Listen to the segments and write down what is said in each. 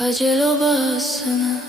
Acel obasını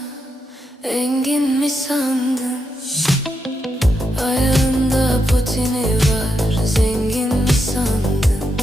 engin mi sandın? Ayağında potini var zengin mi sandın?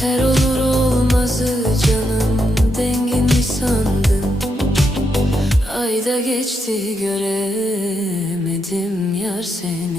Her olur olmazı canım dengin mi sandın? Ayda geçti göremedim yar seni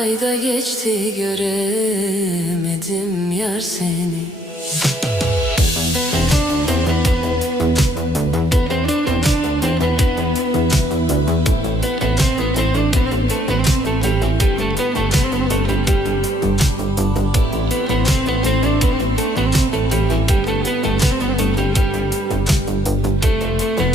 Ayda geçti göremedim yar seni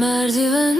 Merdiven